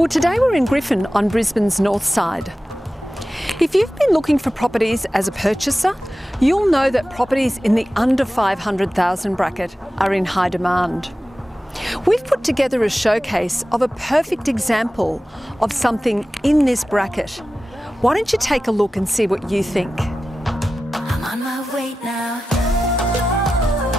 Well, today we're in Griffin on Brisbane's north side. If you've been looking for properties as a purchaser, you'll know that properties in the under 500,000 bracket are in high demand. We've put together a showcase of a perfect example of something in this bracket. Why don't you take a look and see what you think?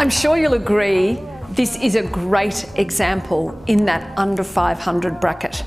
I'm sure you'll agree this is a great example in that under 500 bracket.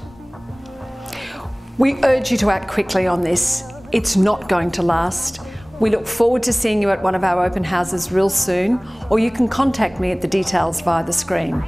We urge you to act quickly on this. It's not going to last. We look forward to seeing you at one of our open houses real soon, or you can contact me at the details via the screen.